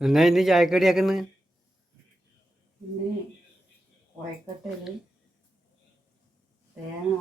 എന്നാ ഇന്ന് ചായക്കടിയാക്കുന്നത് പിന്നെ കുഴക്കട്ടത് തേങ്ങ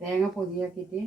തേങ്ങ പൊതിയാക്കിയിട്ട്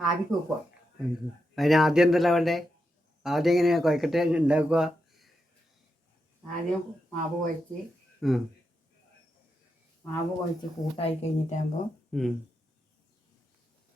ആവിക്ക് വെക്കുക അതിന് ആദ്യം എന്തല്ല വേണ്ടേ? ആദ്യം എങ്ങനെയാ കൊഴക്കട്ട ഉണ്ടാക്കുക? ആദ്യം മാവ് കുഴച്ച്. മാവ് കുഴച്ച് കൂട്ടായി കഴിഞ്ഞിട്ടാകുമ്പോൾ ഉം.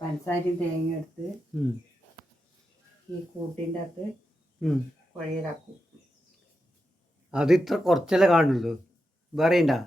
പഞ്ചസാരയും തേങ്ങ എടുത്ത് ഈ കൂട്ടിന്റെ അകത്ത്. കുഴയിലാക്കും. അത് ഇത്ര കുറച്ചല്ലേ കാണുള്ളൂ? വേറെ ഉണ്ടാ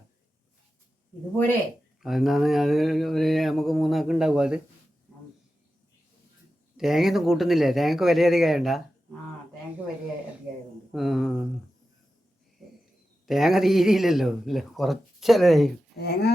ഇതുപോലെ. അതെന്താണ്? അത് നമുക്ക് മൂന്നാൾക്ക് ഉണ്ടാവുക അത്? തേങ്ങയൊന്നും കൂട്ടുന്നില്ലേ? തേങ്ങക്ക് വില അധികമായണ്ട? ആ തേങ്ങ തീരിയില്ലല്ലോ. ഇല്ല കുറച്ചല്ലേ? തേങ്ങ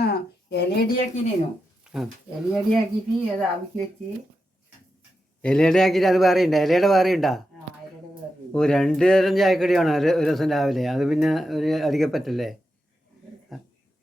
ഇലയടിയാക്കിനേനു ആ. ഇലയടിയാക്കിയിട്ട് അത് ആവിക്ക് വെച്ച്. ഇലയുടെ ആക്കിയിട്ട് അത് വേറെ ഉണ്ട്? ഇലയുടെ വേറെ ഉണ്ടാ? ഇലയുടെ ഓ രണ്ട് തരം ചായക്കടിയാണ് ഒരു ഒരു ദിവസം രാവിലെ. അത് പിന്നെ ഒരു അധികം പറ്റല്ലേ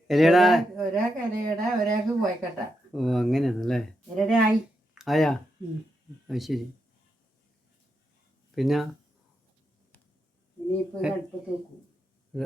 ഇലയുടെ ഒരാൾക്ക് ഇലയുടെ ഒരാൾക്ക് കുഴക്കട്ട ഓ അങ്ങനെയാണല്ലേ? ഇലയുടെ ആയി. ആയാ. അത് ശരി. പിന്നെ?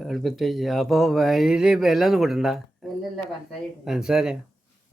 അടുപ്പത്തേക്ക് അപ്പോൾ വയൽ വെല്ലമൊന്നും കൂട്ടണ്ട?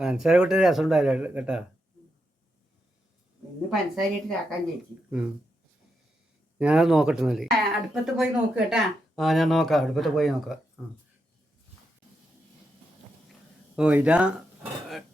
പഞ്ചസാര കൂട്ടി രസം ഉണ്ടാവില്ല കേട്ടോ? ഇന്ന് പഞ്ചസാര ഇട്ടിട്ടാക്കാൻ ചേച്ചി. ഞാൻ നോക്കട്ടെ നല്ല അടുപ്പത്ത് പോയി നോക്ക് കേട്ടാ. ആ ഞാൻ നോക്കാം. അടുപ്പത്ത് പോയി നോക്കാം. ഓ ഇതാ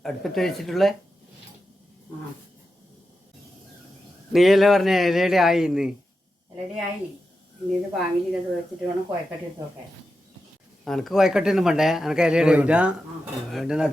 അടുപ്പത്ത് വെച്ചിട്ടുള്ള നീയല്ലേ പറഞ്ഞ ഇലയുടെ ആയി ഇന്ന്? ഇലയുടെ ആയി. ഇനി ഇത് ഇത് വെച്ചിട്ട് വേണം കോയക്കട്ടി എടുത്ത് വെക്കാൻ. അനക്ക് കോയക്കട്ടൊന്നും വേണ്ടേ? അനക്ക് ഇലയുടെ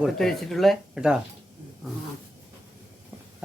കൊടുത്ത്. വെച്ചിട്ടുള്ള കേട്ടോ?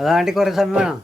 അതാണ്ടി കുറേ സമയം വേണം.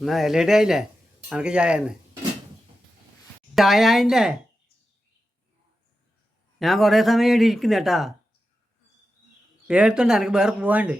എന്നാ ഇലയുടെ ആയില്ലേ? അനക്ക് ചായ തന്നെ ചായ ആയില്ലേ ഞാൻ കുറേ സമയം ഇവിടെ ഇരിക്കുന്നു കേട്ടാ. വേർത്തുണ്ട് എനിക്ക് വേറെ പോവാണ്ട്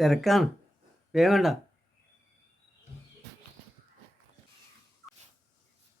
തിരക്കാണ്. വേണ്ട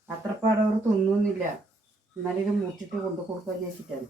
അത്രപ്പാട് അവർ തിന്നൊന്നുമില്ല. എന്നാലും ഇത് മുറിച്ചിട്ട് കൊണ്ടു കൊടുക്കാൻ വെച്ചിട്ടാണ്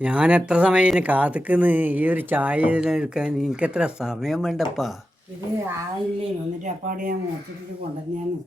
ഞാൻ എത്ര സമയം കാത്തുക്കുന്ന് ഈ ഒരു ചായ എടുക്കാൻ എനിക്ക് എത്ര സമയം വേണ്ടപ്പാ? ഇത് ആയില്ലേ? എന്നിട്ട് അപ്പാട് ഞാൻ മൂത്തിട്ട് കൊണ്ടുവന്നു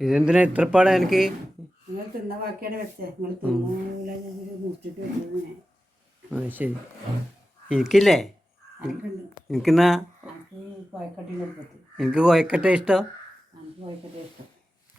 ഇതെന്തിനാ പാടാ എനിക്ക്? നിങ്ങൾ തിന്ന ബാക്കിയാണ് വെച്ചേ. നിങ്ങൾ മുറിച്ചിട്ട് വെച്ചത് ശരി. എനിക്കില്ലേ? എനിക്കെന്നാ എനിക്ക് കോയക്കട്ട ഇഷ്ടം.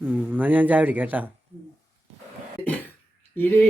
എന്നാ ഞാൻ ചായ പിടിക്കാം കേട്ടാ. ഇത്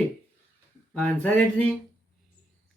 പഞ്ചസാര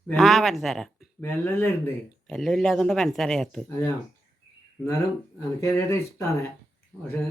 ആ പഞ്ചസാര. വെള്ളം ഉണ്ട് എല്ലാം ഇല്ലാതുകൊണ്ട് പഞ്ചസാര ചേർത്ത് അതെയോ എന്നാലും എനിക്ക് നേരിട്ട് ഇഷ്ടമാണ് പക്ഷെ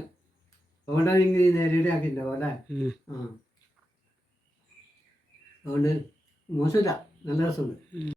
അതുകൊണ്ടാണ് നിങ്ങൾ നേരിട്ട് ആക്കിയിട്ടുണ്ടാവും അല്ലേ? ആ. അതുകൊണ്ട് മോശമില്ല. നല്ല രസമുണ്ട്.